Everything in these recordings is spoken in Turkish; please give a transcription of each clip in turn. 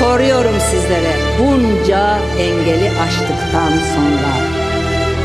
Soruyorum sizlere bunca engeli aştıktan sonra.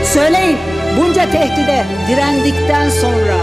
Söyleyin bunca tehdide direndikten sonra.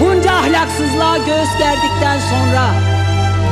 Bunca ahlaksızlığa göğüs gerdikten sonra.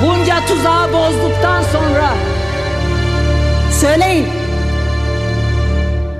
Bunca tuzağı bozduktan sonra. Söyleyin.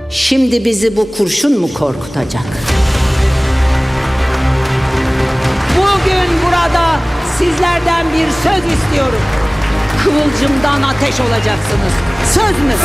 Şimdi bizi bu kurşun mu korkutacak? Bugün burada sizlerden bir söz istiyorum. Kıvılcımdan ateş olacaksınız. Söz mü?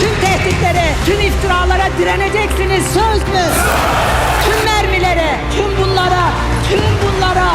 Tüm tehditlere, tüm iftiralara direneceksiniz. Söz mü? Tüm mermilere, tüm bunlara, tüm bunlara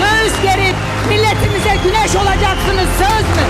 göğüs gerip milletimize güneş olacaksınız. Söz mü?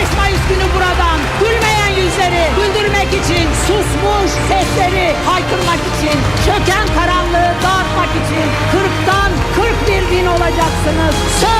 15 Mayıs günü buradan gülmeyen yüzleri güldürmek için, susmuş sesleri haykırmak için, çöken karanlığı dağıtmak için 40'tan 41 bin olacaksınız. Söz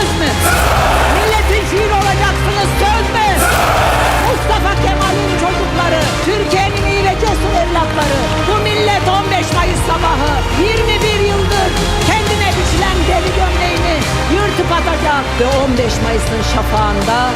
21 yıldır kendine biçilen deli gömleğini yırtıp atacak ve 15 Mayıs'ın şafağında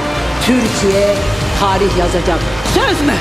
Türkiye tarih yazacak. Söz mü?